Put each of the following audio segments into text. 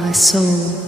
my soul.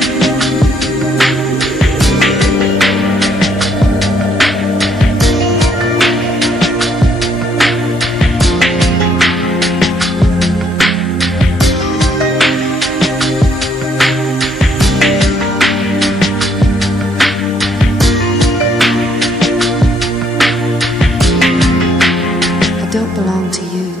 I don't belong to you.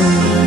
soul.